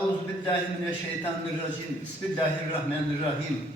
Euzu billahi mineşşeytanirracim. Bismillahirrahmanirrahim.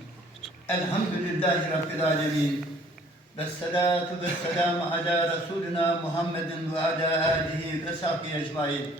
Elhamdülillahi rabbil alamin. Vessalatu vesselamu ala Resulina Muhammedin ve ala alihi ve sahbihi ecmaîn.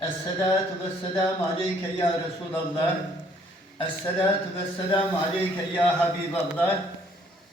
Esselatu vesselamu aleyke ya Resulallah. Esselatu vesselamu aleyke ya Habiballah.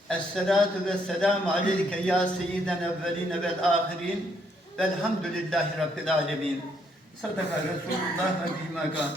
Esselatu vesselamu aleyke ya seyyiden evveline vel ahirin. Velhamdülillahi Rabbil alemin. Sadaka Resulullah ve bihmaka.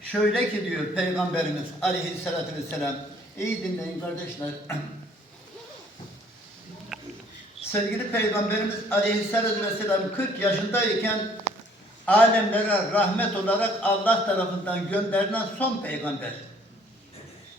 Şöyle ki diyor Peygamberimiz aleyhissalatü vesselam. İyi dinleyin kardeşler. Sevgili Peygamberimiz aleyhissalatü vesselam 40 yaşındayken alemlere rahmet olarak Allah tarafından gönderilen son peygamber.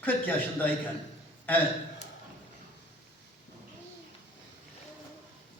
40 yaşındayken. Evet.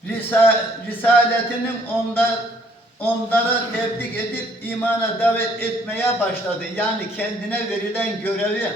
Risa, risaletinin onlar, onlara tebrik edip imana davet etmeye başladı. Yani kendine verilen görevi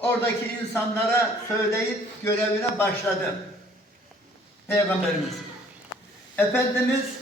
oradaki insanlara söyleyip görevine başladı. Peygamberimiz. Efendimiz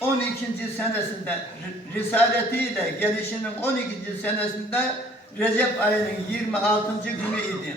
12. senesinde risaletiyle gelişinin 12. senesinde Recep ayının 26. günü idi.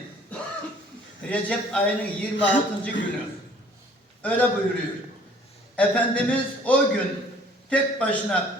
Recep ayının 26. günü. Öyle buyuruyor. Efendimiz o gün tek başına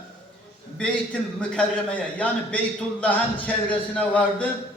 Beyt-i Mükerreme'ye yani Beytullah'ın çevresine vardı.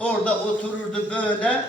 Orada otururdu böyle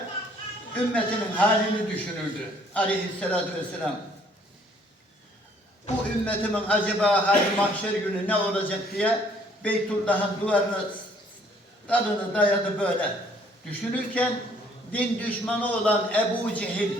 ümmetinin halini düşünürdü. Aleyhisselatü vesselam. Bu ümmetimin acaba hali mahşer günü ne olacak diye Beytullah'ın duvarına dalını dayadı böyle. Düşünürken din düşmanı olan Ebu Cehil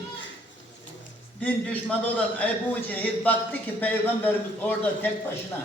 din düşmanı olan Ebu Cehil baktı ki Peygamberimiz orada tek başına.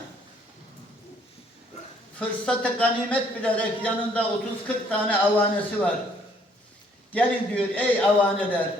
Fırsatı ganimet bilerek yanında 30-40 tane avanesi var. Gelin diyor ey avaneler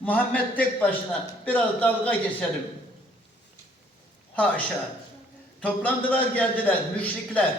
Muhammed tek başına biraz dalga geçelim. Haşa. Toplandılar geldiler müşrikler.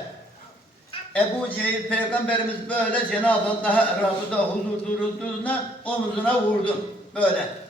Ebu Cehil peygamberimiz böyle Cenab-ı Allah'a Rabıda huzur durulduğuna omuzuna vurdu. Böyle.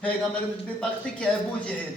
Peygamberimiz bir baktı ki Ebu Cehil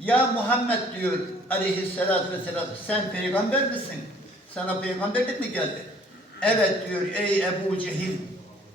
ya Muhammed diyor aleyhissalatü vesselam sen peygamber misin? Sana peygamberlik mi geldi? Evet diyor ey Ebu Cehil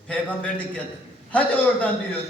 peygamberlik geldi. Hadi oradan diyor.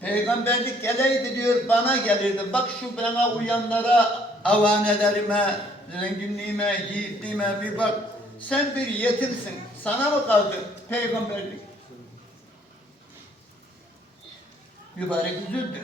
Peygamberlik geleydi diyor bana gelirdi. Bak şu bana uyanlara, avanelerime, zenginliğime, yiğitliğime bir bak. Sen bir yetimsin. Sana mı kaldı peygamberlik? Mübarek üzüldü.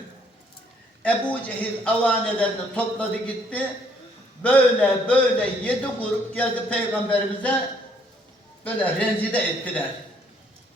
Ebu Cehil avanelerini topladı gitti. Böyle böyle yedi grup geldi peygamberimize böyle rencide ettiler.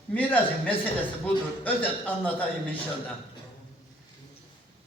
Miracın meselesi budur. Özet anlatayım inşallah.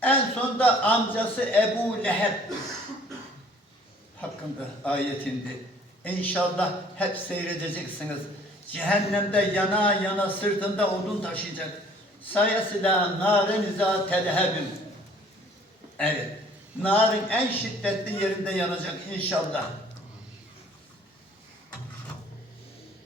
En sonda amcası Ebu Leheb hakkında ayetindi. İnşallah hep seyredeceksiniz. Cehennemde yana yana sırtında odun taşıyacak. Sayesila naren izâ telhebim. Evet. Narın en şiddetli yerinde yanacak inşallah.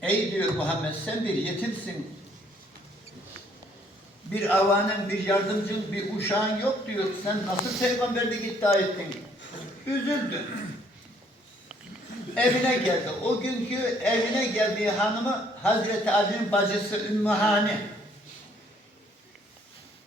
Ey diyor Muhammed sen bir yetimsin. Bir avanen, bir yardımcın, bir uşağın yok diyor. Sen nasıl peygamberlik iddia ettin? Üzüldü. Evine geldi. O günkü evine geldiği hanımı Hazreti Ali'nin bacısı Ümmü Hani.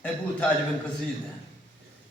Ebu Talib'in kızıydı.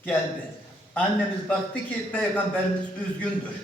Geldi. Annemiz baktı ki peygamberimiz üzgündür.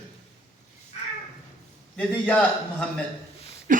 Dedi ya Muhammed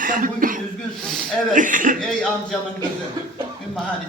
sen bugün üzgünsün. Evet ey amcamın kızı. Ümmü Hani.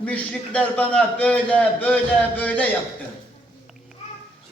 Müşrikler bana böyle böyle böyle yaptı.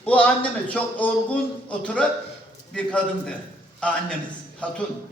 O annemiz çok olgun oturup bir kadındı. Annemiz, hatun.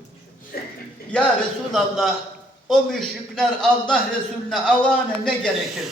Ya Resulallah o müşrikler Allah Resulüne avane ne gerekir?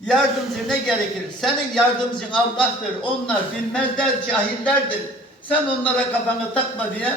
Yardımcı ne gerekir? Senin yardımcın Allah'tır. Onlar bilmezler, cahillerdir. Sen onlara kafanı takma diye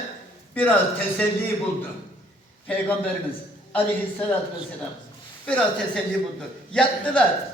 biraz teselli buldu. Peygamberimiz aleyhissalatü vesselam biraz teselli buldu. Yattılar.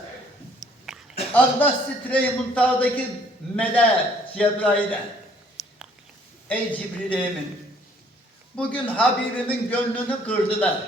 Allah sitreyi muntahadaki mele Cebrail'e Ey Cibril Emin bugün Habibimin gönlünü kırdılar.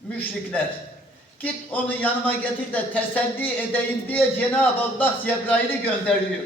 Müşrikler. Git onu yanıma getir de teselli edeyim diye Cenab-ı Allah Cebrail'i gönderiyor.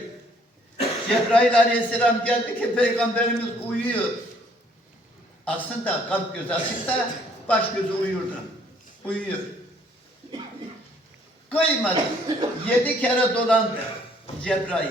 Cebrail aleyhisselam geldi ki peygamberimiz uyuyor. Aslında kalp gözü açık da baş gözü uyurdu. Uyuyor. Kıymadı. Yedi kere dolandı Cebrail.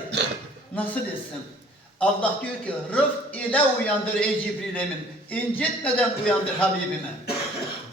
Nasıl etsin? Allah diyor ki rıfk ile uyandır ey Cibril emin. İncitmeden uyandır Habibime.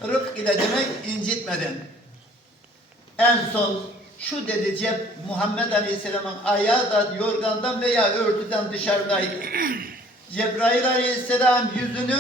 Rıfk ile demek incitmeden. En son şu dedi Ceb Muhammed Aleyhisselam'ın ayağı da yorgandan veya örtüden dışarıdaydı. Cebrail Aleyhisselam yüzünü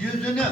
yüzünü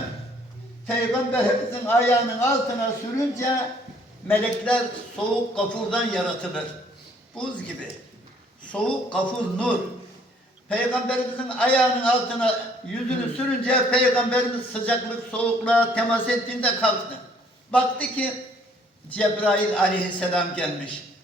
Peygamberimizin ayağının altına sürünce melekler soğuk gafurdan yaratılır. Buz gibi. Soğuk gafur nur. Peygamberimizin ayağının altına yüzünü sürünce Peygamberimiz sıcaklık soğukluğa temas ettiğinde kalktı. Baktı ki Cebrail aleyhisselam gelmiş.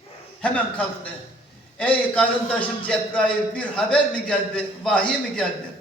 Hemen kalktı. Ey karındaşım Cebrail bir haber mi geldi? Vahiy mi geldi?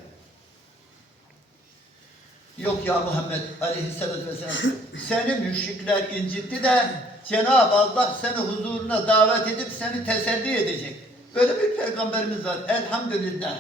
Yok ya Muhammed aleyhisselatü vesselam. Seni müşrikler incitti de Cenab-ı Allah seni huzuruna davet edip seni teselli edecek. Böyle bir peygamberimiz var. Elhamdülillah.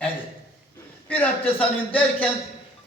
Evet. Bir abdest alayım derken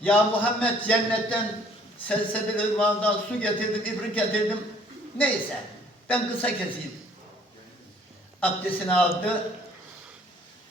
ya Muhammed cennetten Selsebil ırmağından su getirdim, ibrik getirdim. Neyse ben kısa keseyim. Abdestini aldı.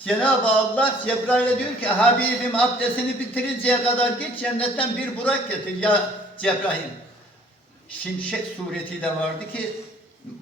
Cenab-ı Allah Cebrail'e diyor ki Habibim abdestini bitirinceye kadar git cennetten bir burak getir ya Cebrail. Şimşek suretiyle vardı ki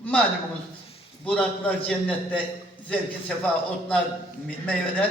malumunuz buraklar cennette zevki sefa otlar meyveler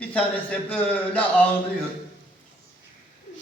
bir tanesi böyle ağlıyor.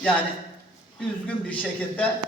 Yani üzgün bir şekilde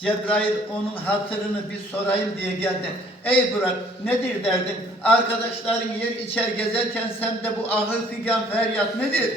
Cebrail onun hatırını bir sorayım diye geldi. Ey Burak nedir derdin? Arkadaşların yer içer gezerken sen de bu ahır figan feryat nedir?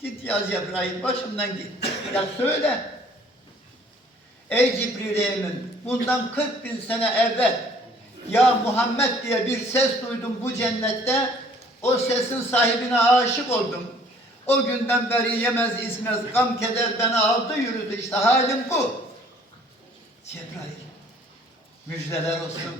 Git ya Cebrail başımdan git. Ya söyle. Ey Cibril Emin bundan 40 bin sene evvel ya Muhammed diye bir ses duydum bu cennette. O sesin sahibine aşık oldum. O günden beri yemez içmez gam keder beni aldı yürüdü işte halim bu. Cebrail müjdeler olsun.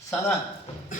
Sana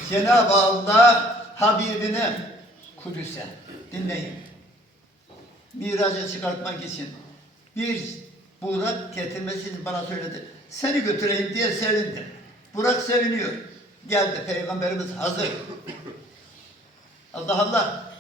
Cenab-ı Allah Habibine Kudüs'e dinleyin. Miraca çıkartmak için bir Burak getirmesini bana söyledi. Seni götüreyim diye sevindim. Burak seviniyor. Geldi Peygamberimiz hazır. Allah Allah.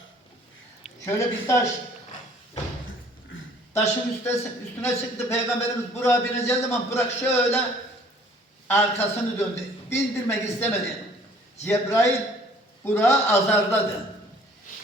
Şöyle bir taş. Taşın üstüne, üstüne çıktı Peygamberimiz Burak'a bineceği zaman Burak şöyle arkasını döndü. Bindirmek istemedi. Cebrail Burak'ı azarladı.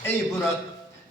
Ey Burak,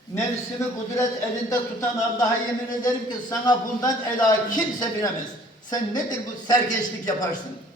nefsimi kudret elinde tutan Allah'a yemin ederim ki sana bundan ela kimse bilemez. Sen nedir bu serkeşlik yaparsın?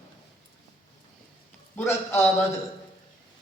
Burak ağladı.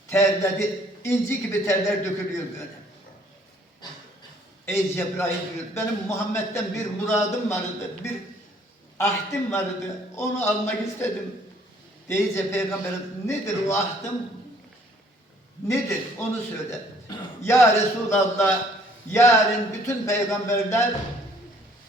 Terledi. İnci gibi terler dökülüyor böyle. Ey Cebrail diyor, benim Muhammed'den bir muradım vardı, bir ahdim vardı, onu almak istedim. Deyince Peygamberimiz nedir o ahdım? Nedir? Onu söyle. Ya Resulallah, yarın bütün peygamberler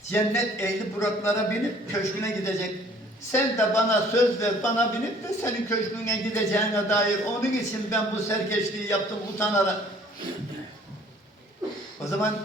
cennet ehli buraklara binip köşküne gidecek. Sen de bana söz ver, bana binip de senin köşküne gideceğine dair onun için ben bu serkeşliği yaptım utanarak. O zaman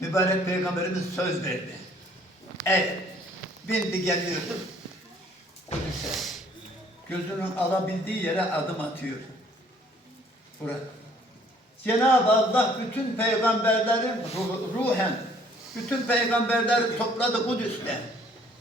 mübarek peygamberimiz söz verdi. Evet, bindi geliyordu Kudüs'e. Gözünün alabildiği yere adım atıyor. Burak. Cenab-ı Allah bütün peygamberlerin ruh- ruhen, bütün peygamberleri topladı Kudüs'te.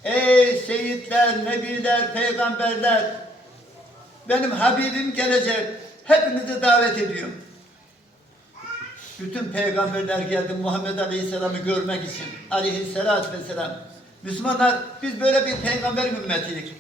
Ey seyitler, nebiler, peygamberler, benim Habibim gelecek, hepinizi davet ediyorum. Bütün peygamberler geldi Muhammed Aleyhisselam'ı görmek için. Aleyhisselatü Vesselam. Müslümanlar biz böyle bir peygamber ümmetiyiz.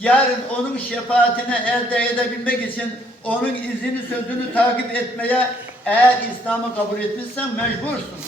Yarın onun şefaatini elde edebilmek için onun izini sözünü takip etmeye eğer İslam'ı kabul etmişsen mecbursun.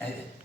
Evet.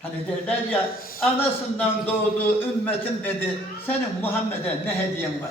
Hani derler ya anasından doğduğu ümmetim dedi senin Muhammed'e ne hediyen var?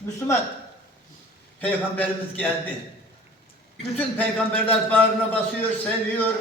Müslüman Peygamberimiz geldi. Bütün peygamberler bağrına basıyor, seviyor.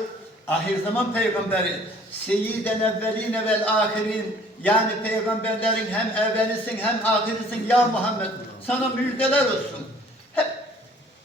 Ahir zaman peygamberi. Seyyiden evveline vel ahirin. Yani peygamberlerin hem evvelisin hem ahirisin ya Muhammed sana müjdeler olsun. Hep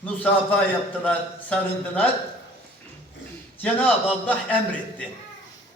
musafa yaptılar, sarıldılar. Cenab-ı Allah emretti.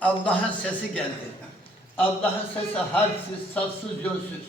Allah'ın sesi geldi. Allah'ın sesi harfsiz, safsız, yönsüz.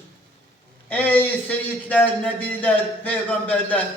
Ey seyitler, nebiler, peygamberler,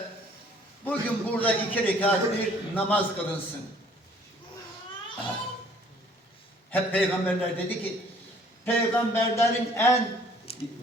bugün burada iki rekat bir namaz kılınsın. Hep peygamberler dedi ki, peygamberlerin en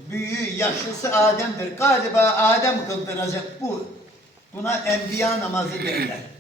büyüğü, yaşlısı Adem'dir. Galiba Adem kıldıracak bu. Buna enbiya namazı derler.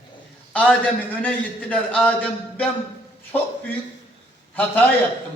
Adem'i öne gittiler. Adem ben çok büyük hata yaptım.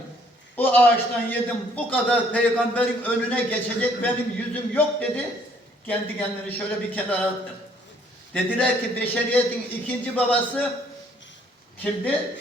O ağaçtan yedim. Bu kadar peygamberin önüne geçecek benim yüzüm yok dedi. Kendi kendini şöyle bir kenara attı. Dediler ki beşeriyetin ikinci babası kimdi?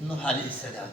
Nuh Aleyhisselam.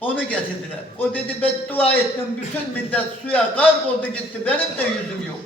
Onu getirdiler. O dedi ben dua ettim. Bütün millet suya gark oldu gitti. Benim de yüzüm yok.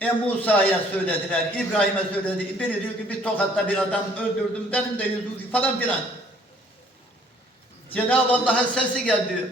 E Musa'ya söylediler, İbrahim'e söyledi. Biri diyor ki bir tokatla bir adam öldürdüm, benim de yüzüm falan filan. Cenab-ı Allah'ın sesi geldi.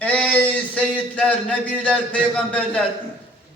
Ey seyitler, nebiler, peygamberler,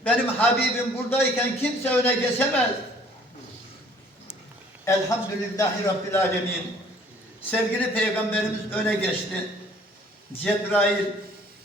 benim Habibim buradayken kimse öne geçemez. Elhamdülillahi Rabbil Alemin. Sevgili Peygamberimiz öne geçti. Cebrail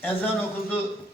ezan okudu.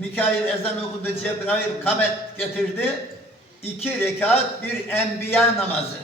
Mikail ezan okudu. Cebrail kamet getirdi. İki rekat bir enbiya namazı.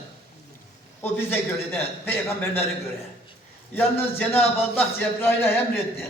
O bize göre de peygamberlere göre. Yalnız Cenab-ı Allah Cebrail'e emretti.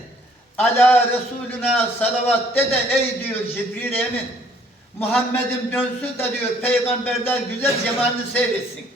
Ala Resulüna salavat de de ey diyor Cibril Emin. Muhammed'im dönsün de diyor peygamberler güzel cemalini seyretsin.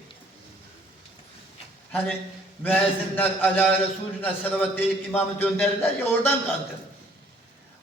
Hani müezzinler ala Resulüne salavat deyip imamı döndürürler ya oradan kaldı.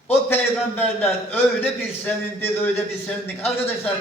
O peygamberler öyle bir sevindi, öyle bir sevindik. Arkadaşlar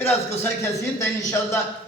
biraz kısa keseyim de inşallah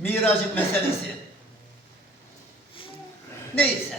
Miracın meselesi. Neyse.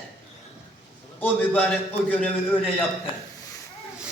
O mübarek o görevi öyle yaptı.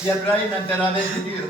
Cebrail'le beraber gidiyor.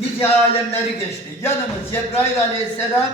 Nice alemleri geçti. Yanımız Cebrail aleyhisselam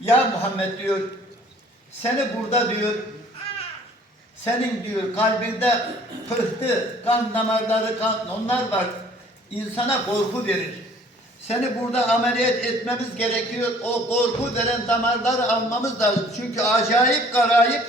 ya Muhammed diyor seni burada diyor senin diyor kalbinde pıhtı, kan damarları, kan, onlar var. İnsana korku verir. Seni burada ameliyat etmemiz gerekiyor. O korku veren damarları almamız lazım. Çünkü acayip garayip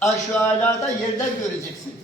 aşağılarda yerler göreceksin.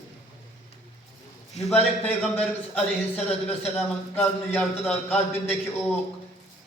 Mübarek Peygamberimiz Aleyhisselatü Vesselam'ın kalbini yardılar. Kalbindeki o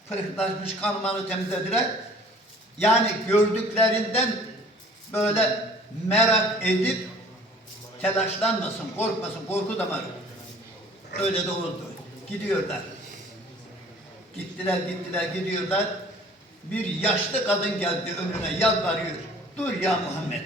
pıhtılaşmış kanmanı temizlediler. Yani gördüklerinden böyle merak edip telaşlanmasın, korkmasın, korku damarı. Öyle de oldu. Gidiyorlar. Gittiler, gittiler, gidiyorlar. Bir yaşlı kadın geldi önüne, yalvarıyor. Dur ya Muhammed.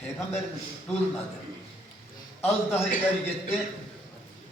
Peygamberimiz durmadı. Az daha ileri gitti.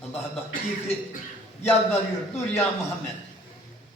Allah Allah, ifrit. Yalvarıyor, dur ya Muhammed.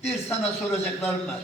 Bir sana soracaklarım var.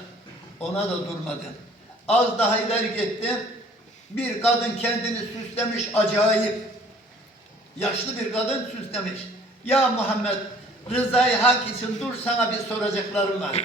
Ona da durmadı. Az daha ileri gitti. Bir kadın kendini süslemiş acayip. Yaşlı bir kadın süslemiş. Ya Muhammed rızayı hak için dur sana bir soracaklarım var.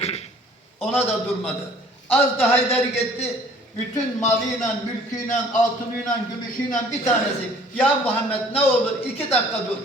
Ona da durmadı. Az daha ileri gitti. Bütün malıyla, mülküyle, altınıyla, gümüşüyle bir tanesi. Ya Muhammed ne olur iki dakika dur.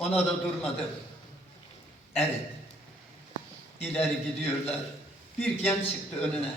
Ona da durmadı. Evet. İleri gidiyorlar. Bir genç çıktı önüne.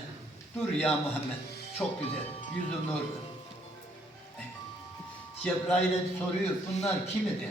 Dur ya Muhammed. Çok güzel. Evet. Cebrail'e soruyor. Bunlar kim idi?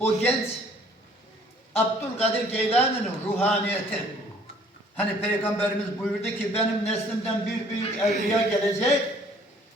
O genç Abdülkadir Geylani'nin ruhaniyeti. Hani Peygamberimiz buyurdu ki benim neslimden bir büyük evliya gelecek,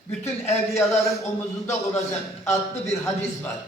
bütün evliyaların omuzunda olacak adlı bir hadis var.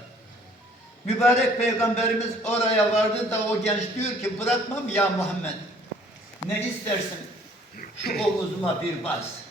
Mübarek Peygamberimiz oraya vardı da o genç diyor ki bırakmam ya Muhammed. Ne istersin? Şu omuzuma bir bas.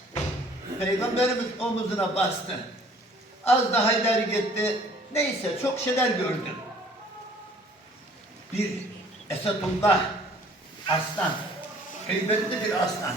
Peygamberimiz omuzuna bastı. Az daha ileri gitti. Neyse çok şeyler gördüm. Bir Esadullah aslan. Heybetli bir aslan.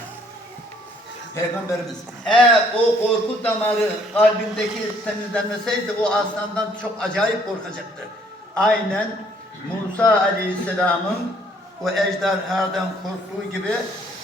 Peygamberimiz eğer o korku damarı kalbindeki temizlenmeseydi o aslandan çok acayip korkacaktı. Aynen Musa Aleyhisselam'ın o ejderhadan korktuğu gibi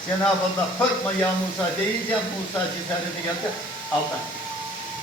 Cenab-ı Allah korkma ya Musa diyeceğim Musa cesareti geldi. Allah.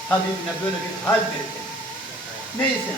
Habibine böyle bir hal verdi. Neyse.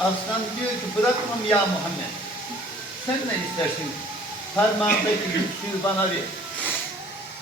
Aslan diyor ki bırakmam ya Muhammed. Sen ne istersin? Parmağındaki yüksüğü bana ver.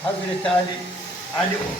Hazreti Ali, Ali o.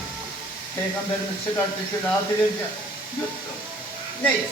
Peygamberimiz çıkarttı şöyle atıverince yuttu. Neyse.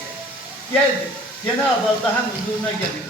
Geldi. Cenab-ı Allah'ın huzuruna geliyor.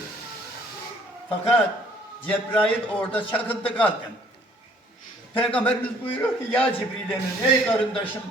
Fakat Cebrail orada çakıldı kaldı. Peygamberimiz buyuruyor ki ya Cibril Emin ey karındaşım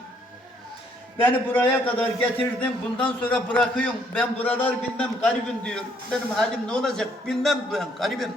beni buraya kadar getirdin bundan sonra bırakıyorum. Ben buralar bilmem garibim diyor. Benim halim ne olacak bilmem ben garibim.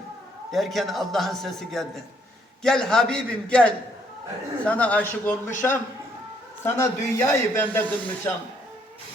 Derken Allah'ın sesi geldi. Gel Habibim gel. Sana aşık olmuşam. Sana dünyayı bende kılmışam.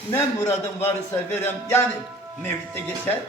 Ne muradın varsa verem. Yani mevlütte geçer.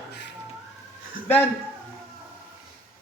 Ben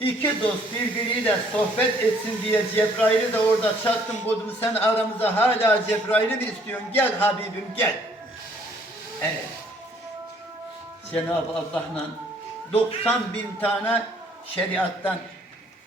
İki dost birbiriyle sohbet etsin diye Cebrail'i de orada çaktım buldum. Sen aramıza hala Cebrail'i mi istiyorsun? Gel Habibim gel. Evet. Cenab-ı Allah'la 90 bin tane şeriattan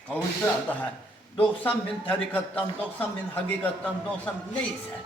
kavuştu Allah'a. 90 bin tarikattan, 90 bin hakikattan, 90 bin neyse.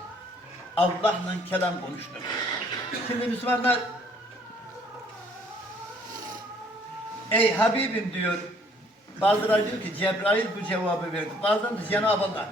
Allah'la kelam konuştu. Şimdi Müslümanlar Ey Habibim diyor. Bazıları diyor ki Cebrail bu cevabı verdi. Bazen de Cenab-ı Allah.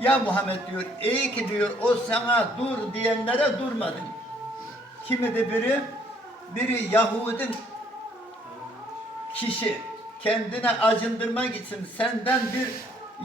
Ya Muhammed diyor, iyi ki diyor o sana dur diyenlere durmadın. Kimi de biri, biri Yahudi kişi kendine acındırmak için senden bir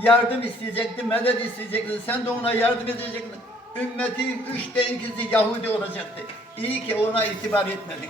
yardım isteyecekti, medet isteyecekti. Sen de ona yardım edecektin. Ümmetin üçte ikisi Yahudi olacaktı. İyi ki ona itibar etmedin.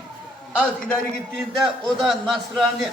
Az ileri gittiğinde o da Nasrani.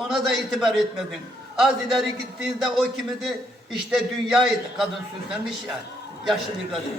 Ona da itibar etmedin. Az ileri gittiğinde o kimidi? İşte dünyaydı. Kadın süslenmiş ya. Yaşlı bir kadın.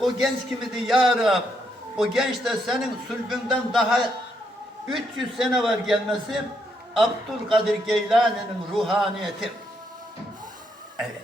O genç kimidi? Ya Rab. O genç de senin sulbünden daha 300 sene var gelmesi Abdülkadir Geylani'nin ruhaniyeti. Evet.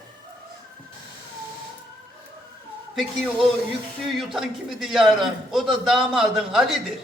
Peki o yüksüğü yutan kimidi ya Rab? O da damadın Ali'dir.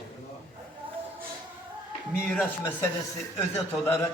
Miraç meselesi özet olarak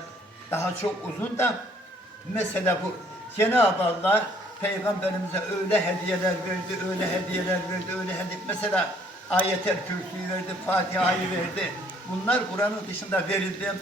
daha çok uzun da mesele bu. Cenab-ı Allah Peygamberimize öyle hediyeler verdi, öyle hediyeler verdi, öyle hediye. Mesela ayetel kürsüyü verdi, Fatiha'yı verdi. Bunlar Kur'an'ın dışında verildi.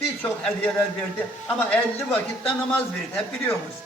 Birçok hediyeler verdi ama 50 vakitte namaz verdi. Hep biliyor musun?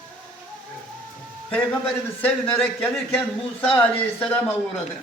Peygamberimiz sevinerek gelirken Musa Aleyhisselam'a uğradı.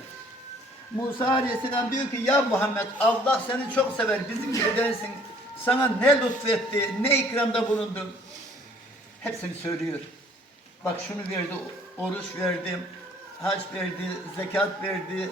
Musa Aleyhisselam diyor ki ya Muhammed Allah seni çok sever bizim gibi değilsin. Sana ne lütfetti, ne ikramda bulundun. Hepsini söylüyor. Bak şunu verdi, oruç verdi, hac verdi, zekat verdi,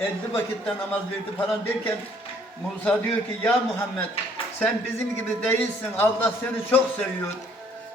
50 vakitte namaz verdi falan derken Musa diyor ki ya Muhammed sen bizim gibi değilsin. Allah seni çok seviyor.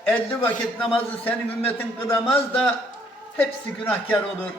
50 vakit namazı senin ümmetin kılamaz da hepsi günahkar olur.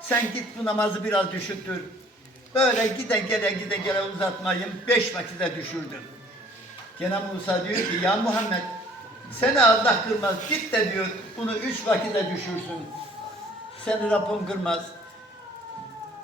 Sen git bu namazı biraz düşürttür. Böyle gide gele gide gele uzatmayın. Beş vakite düşürdüm. Gene Musa diyor ki ya Muhammed seni Allah kırmaz. Git de diyor bunu üç vakite düşürsün. Seni Rabbim kırmaz.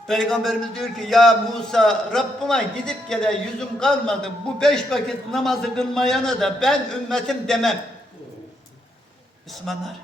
Peygamberimiz diyor ki ya Musa Rabbime gidip gele yüzüm kalmadı. Bu beş vakit namazı kılmayana da ben ümmetim demem. Müslümanlar.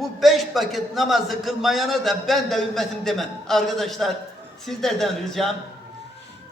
Bu beş vakit namazı kılmayana da ben de ümmetim demem. Arkadaşlar sizlerden ricam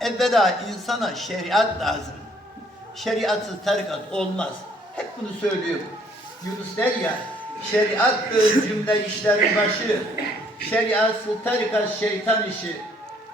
evvela insana şeriat lazım. Şeriatsız tarikat olmaz. Hep bunu söylüyorum. Yunus der ya şeriattır cümle işlerin başı. Şeriatsız tarikat şeytan işi.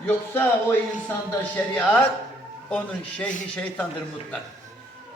Yoksa o insanda şeriat onun şeyhi şeytandır mutlak.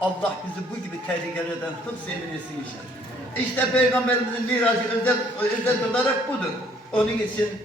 Allah bizi bu gibi tehlikelerden hıfz eylesin inşallah. İşte Peygamberimizin miracı özet, özet olarak budur. Onun için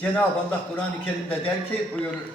Cenab-ı Allah Kur'an-ı Kerim'de der ki buyurur.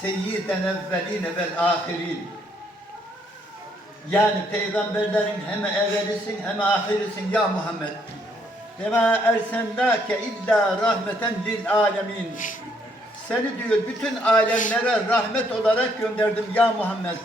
Seyyiden evveline vel ahirin. Yani peygamberlerin hem evvelisin hem ahirisin ya Muhammed. Ve ma ersendâke illa rahmeten lil alemin. Seni diyor bütün alemlere rahmet olarak gönderdim ya Muhammed.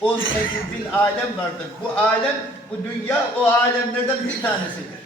18 bin alem vardır. Bu alem, bu dünya o alemlerden bir tanesidir.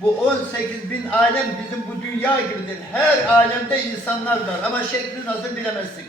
Bu 18 bin alem bizim bu dünya gibidir. Her alemde insanlar var ama şekli nasıl bilemezsin.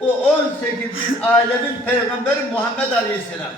O 18 bin alemin peygamberi Muhammed Aleyhisselam.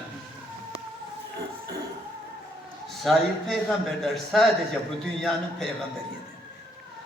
Sahip peygamberler sadece bu dünyanın peygamberiydi.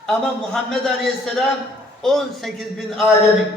Ama Muhammed Aleyhisselam 18 bin alemin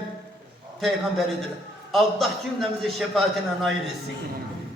peygamberidir. Allah cümlemizi şefaatine nail etsin.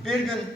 Bir gün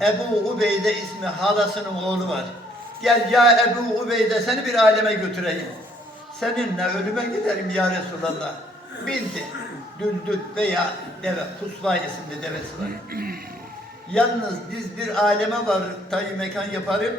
Ebu Ubeyde ismi halasının oğlu var. Gel ya Ebu Ubeyde seni bir aleme götüreyim. Seninle ölüme giderim ya Resulallah. Bindi. Düldül veya deve, Kusva isimli devesi var. Yalnız biz bir aleme var, tayı mekan yaparım,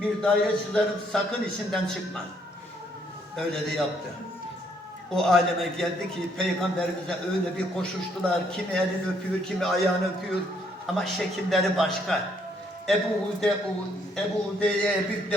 bir daire çizerim, sakın içinden çıkma. Öyle de yaptı. O aleme geldi ki peygamberimize öyle bir koşuştular. Kimi elini öpüyor, kimi ayağını öpüyor. Ama şekilleri başka. Ebu Ude, Ebu Ude'ye bir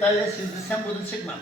daire çizdi, sen bunu çıkma.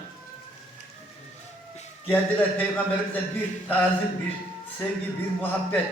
Geldiler peygamberimize bir tazim, bir sevgi, bir muhabbet.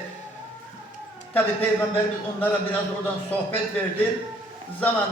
Tabi peygamberimiz onlara biraz oradan sohbet verdi. Zaman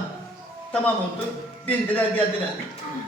tamam oldu. Bindiler geldiler.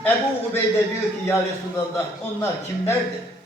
Ebu Ubeyde diyor ki ya Resulallah onlar kimlerdi?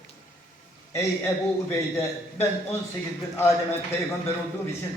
Ey Ebu Ubeyde ben 18 bin aleme peygamber olduğum için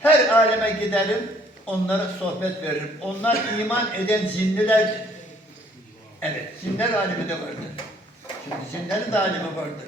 her aleme giderim onlara sohbet veririm. Onlar iman eden cinlilerdir. Evet cinler alemi de vardır. Şimdi cinlerin de alemi vardır.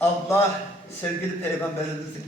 Allah sevgili peygamberimizin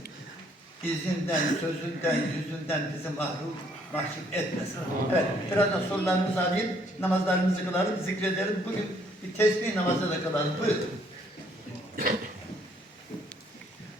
izinden, sözünden, yüzünden bizi mahrum, mahcup etmesin. Evet, birazdan sorularımızı alayım, namazlarımızı kılalım, zikredelim. Bugün bir tesbih namazı da kılalım. Buyurun.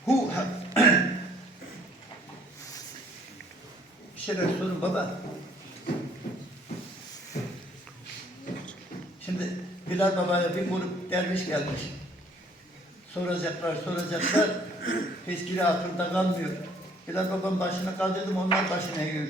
Hu Bir şeyler sorun baba. Şimdi Bilal Baba'ya bir grup derviş gelmiş. Soracaklar, soracaklar. Hiçbiri aklında kalmıyor. Bilal babam başını kaldırdım, onlar başına eğiyor.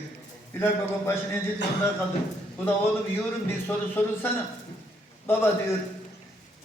Bilal babam başını eğince onlar kaldırdı. Bu da oğlum yiyorum bir soru sorunsana. Baba diyor,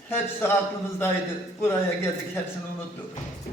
hepsi aklımızdaydı. Buraya geldik, hepsini unuttuk.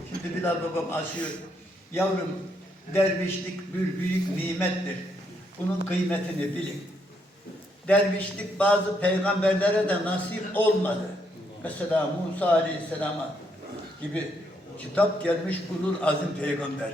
Şimdi Bilal babam açıyor. Yavrum, dervişlik bir büyük nimettir. Bunun kıymetini bilin. Dervişlik bazı peygamberlere de nasip olmadı. Mesela Musa Aleyhisselam'a gibi kitap gelmiş bulur azim peygamber.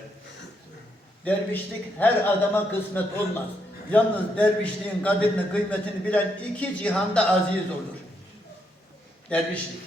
Dervişlik her adama kısmet olmaz. Yalnız dervişliğin kadrini, kıymetini bilen iki cihanda aziz olur. Dervişlik.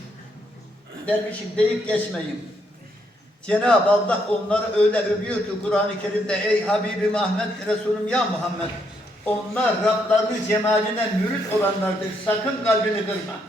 Dervişlik deyip geçmeyin. Cenab-ı Allah onları öyle övüyor ki Kur'an-ı Kerim'de ey Habibim Ahmet Resulüm ya Muhammed onlar Rablarının cemaline mürit olanlardır. Sakın kalbini kırma.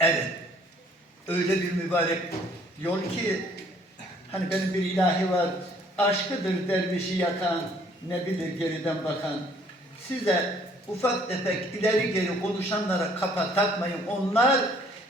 Evet. Öyle bir mübarek yol ki hani benim bir ilahi var. Aşkıdır dervişi yakan, ne bilir geriden bakan. Size ufak tefek ileri geri konuşanlara kafa takmayın. Onlar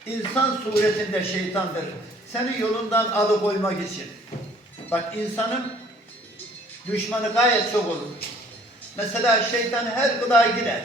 insan suretinde şeytandır. Seni yolundan alıkoymak için. Bak insanın düşmanı gayet çok olur. Mesela şeytan her kulağa girer.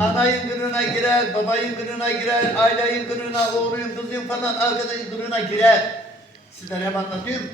Anayın kırığına girer, babayın kırığına girer, ailenin kırığına, oğluyun, kızın falan arkadaşın kırığına girer. Sizlere hep anlatıyorum.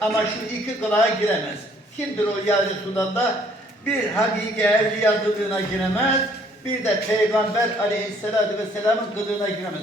Ama şu iki kulağa giremez. Kimdir o ya Resulallah? Bir hakiki evliya kılığına giremez, bir de Peygamber aleyhissalatü vesselamın kılığına giremez.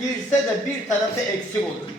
Girse de bir tarafı eksik olur.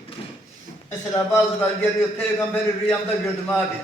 Mesela bazılar geliyor, peygamberi rüyamda gördüm abi.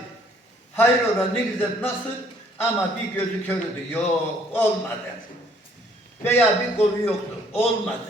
Hayrola ne güzel, nasıl? Ama bir gözü körüdü. Yok, olmadı. Veya bir kolu yoktu. Olmadı.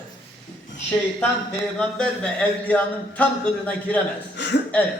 Şeytan, peygamber ve evliyanın tam kılığına giremez. Evet.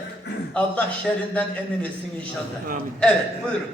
Allah şerrinden emin etsin inşallah. Amin. Evet, buyurun.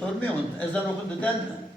Sormuyor musun? Ezan okundu değil mi?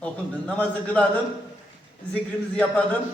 Okundu. Namazı kılalım, zikrimizi yapalım.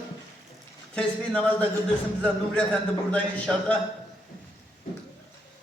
Tesbih namazda kıldırsın bize Nuri Efendi burada inşallah.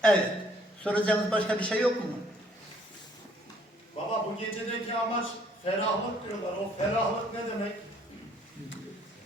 Evet. Soracağımız başka bir şey yok mu? Baba bu gecedeki amaç ferahlık diyorlar. O ferahlık ne demek?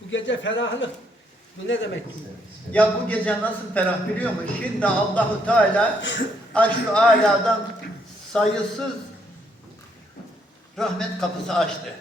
Bu gece ferahlık. Bu ne demek? Ya bu gece nasıl ferah biliyor musun? Şimdi Allahu Teala aşru aladan sayısız rahmet kapısı açtı.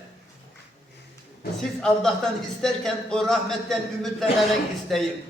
Siz Allah'tan isterken o rahmetten ümitlenerek isteyin.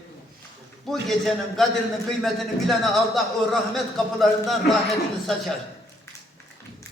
Bu gecenin kadrini, kıymetini bilene Allah o rahmet kapılarından rahmetini saçar.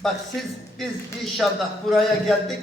Bak siz, biz inşallah buraya geldik.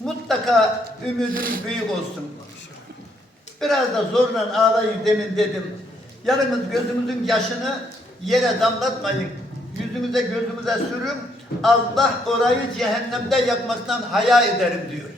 Mutlaka ümidiniz büyük olsun. Biraz da zorla ağlayın demin dedim. Yalnız gözümüzün yaşını yere damlatmayın. Yüzümüze gözümüze sürün. Allah orayı cehennemde yakmaktan haya ederim diyor.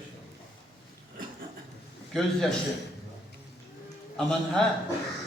Gözyaşı. Aman ha,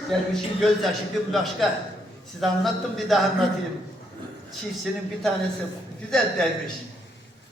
dervişin gözyaşı bir başka. Size anlattım bir daha anlatayım. Çiftçinin bir tanesi güzel derviş.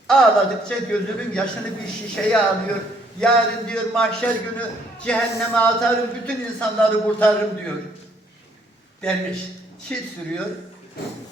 Ağladıkça gözünün yaşını bir şişeye alıyor. Yarın diyor mahşer günü cehenneme atarım, bütün insanları kurtarırım diyor. Derviş çift sürüyor.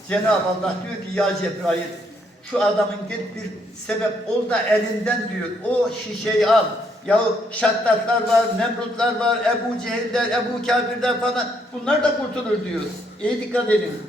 Cenab-ı Allah diyor ki ya Cebrail şu adamın git bir sebep ol da elinden diyor. O şişeyi al. Ya şattatlar var, Nemrutlar var, Ebu Cehiller, Ebu Kafirler falan. Bunlar da kurtulur diyor. İyi dikkat edin.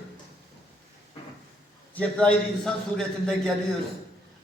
Cebrail insan suretinde geliyor.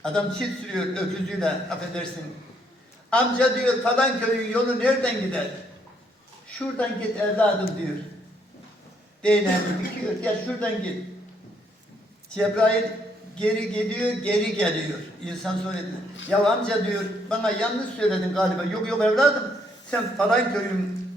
Adam çift sürüyor öküzüyle, affedersin. Amca diyor falan köyün yolu nereden gider? Şuradan git evladım diyor. Değneğini dikiyor, ya şuradan git. Cebrail geri gidiyor, geri geliyor. İnsan söyledi. Ya amca diyor, bana yanlış söyledin galiba. Yok yok evladım, sen falan köyün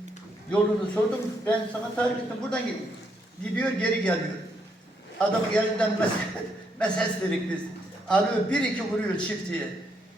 yolunu sordum, ben sana tarif ettim, buradan git. Gidiyor, geri geliyor. Adam elinden mes meses dedik biz. Alıyor, bir iki vuruyor çiftçiye.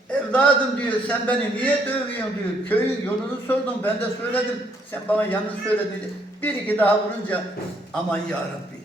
Evladım diyor, sen beni niye dövüyorsun diyor. Köyün yolunu sordum, ben de söyledim. Sen bana yanlış söyledin. Bir iki daha vurunca, aman ya Rabbi.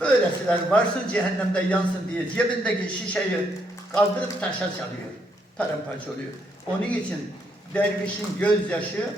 Böylesiler varsın cehennemde yansın diye cebindeki şişeyi kaldırıp taşa çalıyor. Paramparça oluyor. Onun için dervişin gözyaşı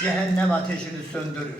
cehennem ateşini söndürür.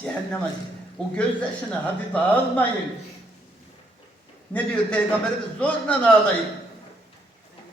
Cehennem ateşi. O gözyaşını hafife almayın. Ne diyor Peygamberimiz? Zorla ağlayın.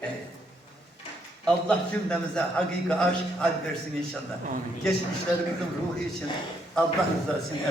Evet. Allah cümlemize hakiki aşk hal versin inşallah. Geçmişlerimizin ruhu için Allah rızası için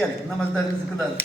el Fatiha. Evet. Gelin namazlarınızı kılalım.